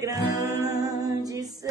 grande seu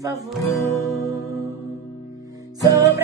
favor. Sobre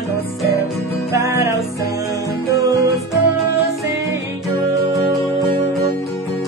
está no céu para os santos do Senhor.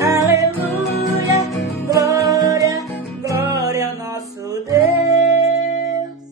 Aleluia, glória, glória ao nosso Deus.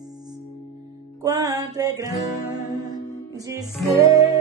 Quanto é grande ser.